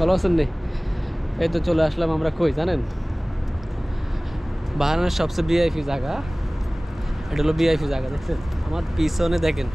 ভালো আছেন নি? এই তো চলে আসলাম আমরা কই, জানেন? বাহারানের সবচেয়ে বিআইপি জায়গা। এটা হলো বিআইপি জায়গা, দেখছেন? আমার পিছনে দেখেন,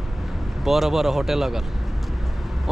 বড় বড় হোটেল লাগাল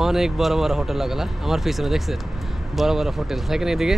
অনেক বড় বড় হোটেল লাগালা আমার পিছনে, দেখছেন? বড় বড় হোটেল দেখেন এদিকে?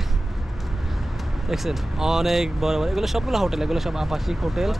দেখছেন? অনেক বড় বড়, এগুলো সবগুলো হোটেল, এগুলো সব আবাসিক হোটেল।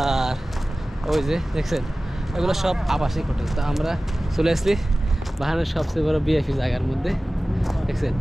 আর ওই যে, দেখছেন? এগুলো সব আবাসিক হোটেল। তো আমরা চলে আসলি বাহানের সবচেয়ে বড় বিআইপি জায়গার মধ্যে। দেখছেন?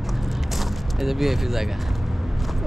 এই যে বিআইপি জায়গা।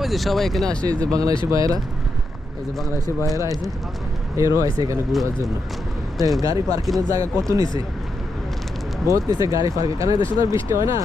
ওই যে সবাই এখানে আসে, এই যে বাংলাদেশি ভাইয়েরা। এই যে বাংলাদেশি ভাইয়েরা আছে এরও আছে এখানে ঘুরবার জন্য। দেখেন, গাড়ি পার্কিংয়ের জায়গা কত নিচে বহুত নিচে গাড়ি পার্কিং। কারণ এদেশে তো বৃষ্টি হয় না।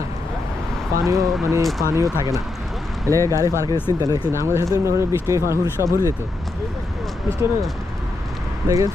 পানিও মানে পানিও থাকে না। এলে গাড়ি পার্কিংয়ের চিন্তা নেই। আমাদের সাথে বৃষ্টি হয়ে সব ভরে যেত। বৃষ্টি না দেখেন।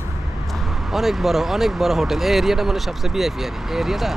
অনেক বড় অনেক বড় হোটেল। এই এরিয়াটা মানে সবচেয়ে বিআইপি আর এই এরিয়াটা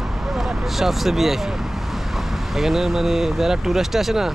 সবচেয়ে বিআইপি এখানে মানে যারা টুরিস্টে আসে না,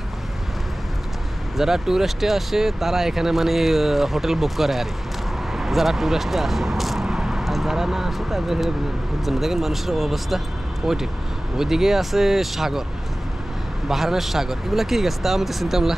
যারা টুরিস্টে আসে, তারা এখানে মানে হোটেল বুক করে আর যারা টুরিস্টে আসে। আর যারা না আসে, তাদের না দেখেন মানুষের অবস্থা ওইটি। ওইদিকে আছে সাগর। বাহারানের সাগর। এগুলা কি গাছ? তা আমি তো চিনতাম না।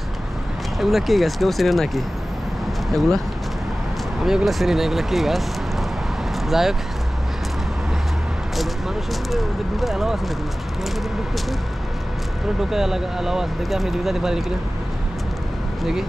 এগুলা কি গাছ? কেউ চিনে নাকি? এগুলা? আমি এগুলো চিনি না। এগুলো কি গাছ? যাই হোক। মানুষের ওদের ঢুকে এলাও আছে নাকি? কেউ पेट्रोल डोके अलावा देखिए हमें वीज़ा दिखा रही देखिए।